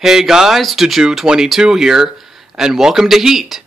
Hey guys, TehJew22 here, and welcome to Heat.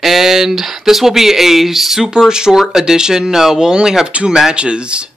And this will be a super short edition. Uh, we'll only have two matches,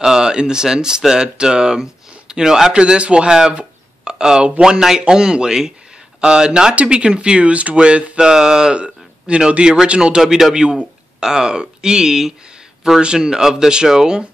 uh, in the sense that, um, you know, after this we'll have uh, one night only. Uh, not to be confused with, uh, you know, the original WWE version of the show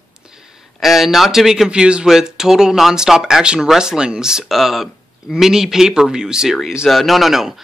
and not to be confused with Total Nonstop Action Wrestling's uh, mini pay per view series. Uh, no, no, no.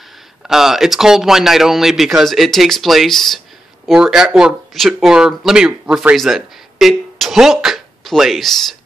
Uh, it's called One Night Only because it takes place, or or or let me rephrase that. It took place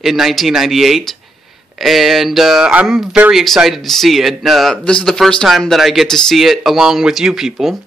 in 1998, and uh, I'm very excited to see it. Uh, this is the first time that I get to see it along with you people,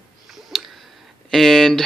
and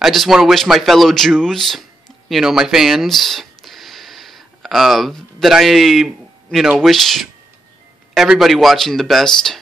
I just want to wish my fellow Jews you know, my fans, uh, that I, you know, wish everybody watching the best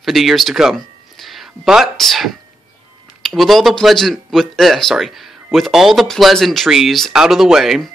for the years to come. But with all the pleasant with eh, sorry, with all the pleasantries out of the way,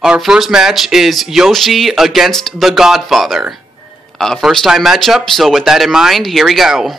our first match is Yoshi against the Godfather. Uh, first time matchup, so with that in mind, here we go.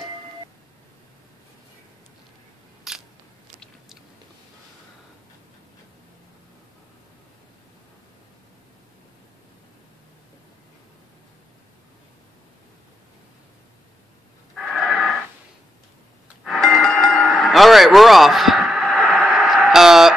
All right, we're off. Uh,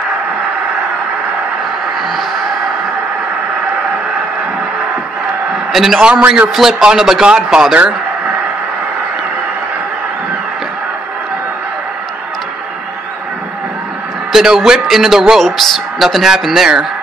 and an arm wringer flip onto the Godfather. Okay. Then a whip into the ropes. Nothing happened there.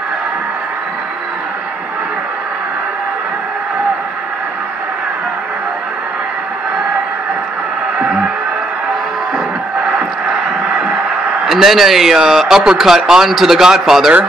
And then a uh, uppercut onto the Godfather.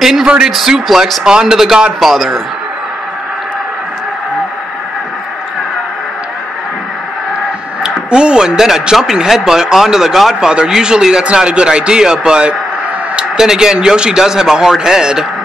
Inverted suplex onto the Godfather. Ooh, and then a jumping headbutt onto the Godfather. Usually that's not a good idea, but then again, Yoshi does have a hard head.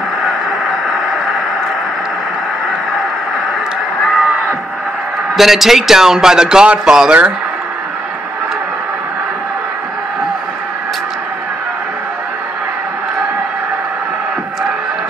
Then a takedown by the Godfather.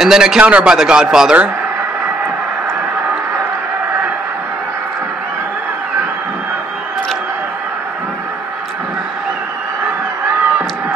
And then a counter by the Godfather.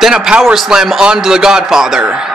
Then a power slam onto the Godfather.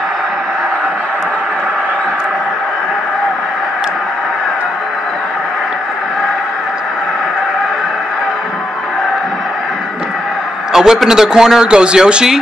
A whip into the corner goes Yoshi.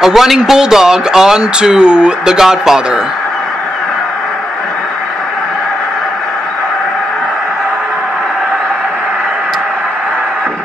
A running bulldog onto the Godfather.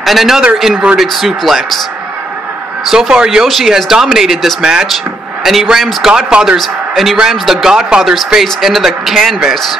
And another inverted suplex. So far, Yoshi has dominated this match, and he rams Godfather's and he rams the Godfather's face into the canvas.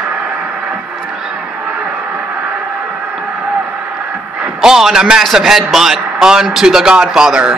On a massive headbutt onto the Godfather.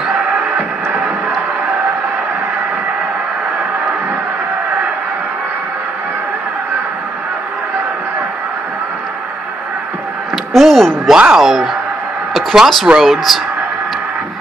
Ooh, wow. A Cross Rhodes.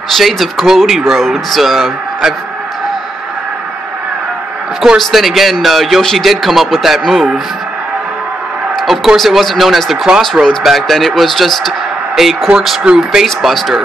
Shades of Cody Rhodes. Uh, I've course, then again, uh, Yoshi did come up with that move. Of course, it wasn't known as the Cross Rhodes back then, it was just a corkscrew facebuster.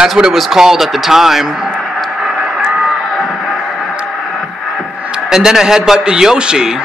That's what it was called at the time. And then a headbutt to Yoshi.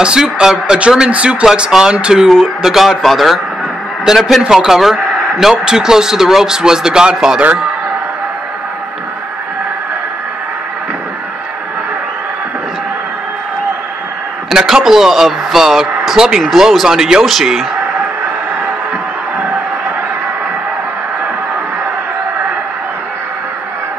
a, a, a, German suplex onto The Godfather, then a pinfall cover. Nope, too close to the ropes was The Godfather. And a couple of uh, clubbing blows onto Yoshi.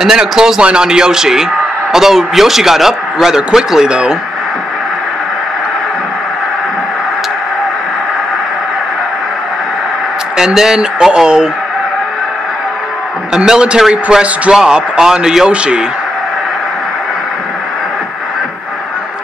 and then a clothesline onto Yoshi. Although Yoshi got up rather quickly, though. And then, uh-oh. A military press drop onto Yoshi.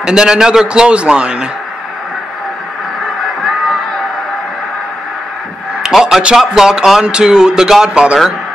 And then another clothesline. Oh, a chop block onto the Godfather.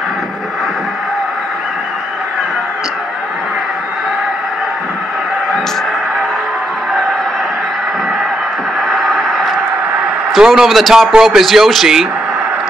Thrown over the top rope is Yoshi.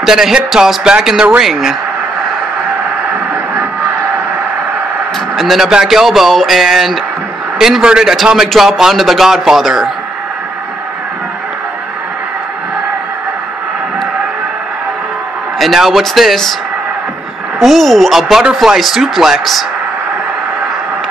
Then a hip toss back in the ring. And then a back elbow and inverted atomic drop onto the Godfather. And now what's this? Ooh, a butterfly suplex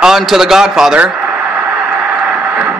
onto the Godfather.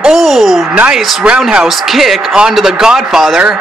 Oh, nice roundhouse kick onto the Godfather.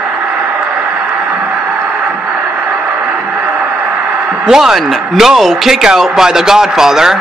One, no, kick out by the Godfather.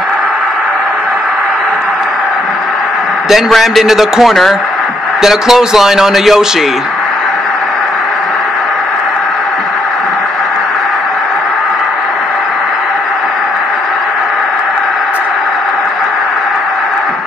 Then rammed into the corner. Then a clothesline onto Yoshi.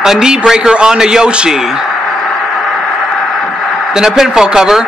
A knee breaker onto Yoshi. Then a pinfall cover.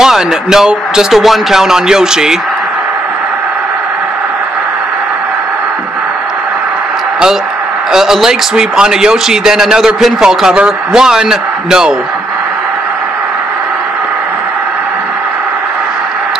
One, no, just a one count on Yoshi. A, a, a leg sweep onto Yoshi, then another pinfall cover. One, no.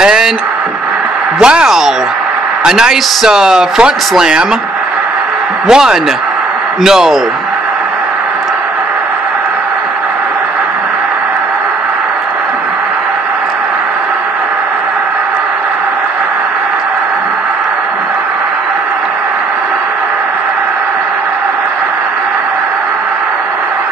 And wow, a nice uh, front slam. One, no.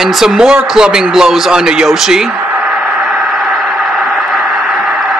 And some more clubbing blows onto Yoshi.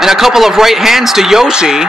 And a couple of right hands to Yoshi.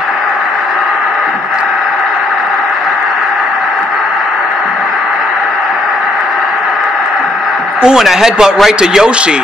Ooh, and a headbutt right to Yoshi.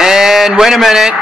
And wait a minute.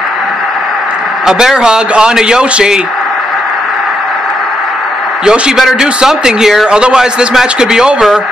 A bear hug onto Yoshi. Yoshi better do something here, otherwise this match could be over.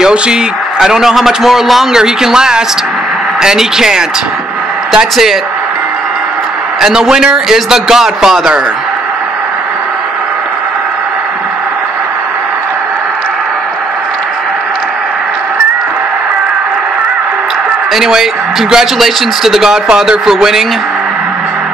Yoshi, I don't know how much more longer he can last, and he can't. That's it. And the winner is the Godfather. Anyway, congratulations to the Godfather for winning.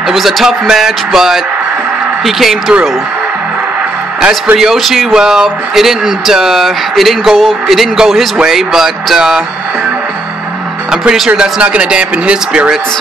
It was a tough match, but he came through. As for Yoshi, well, it didn't uh, it didn't go it didn't go his way, but uh, I'm pretty sure that's not going to dampen his spirits.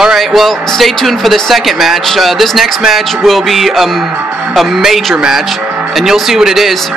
All right, well, stay tuned for the second match. Uh, this next match will be um, a major match, and you'll see what it is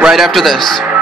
right after this.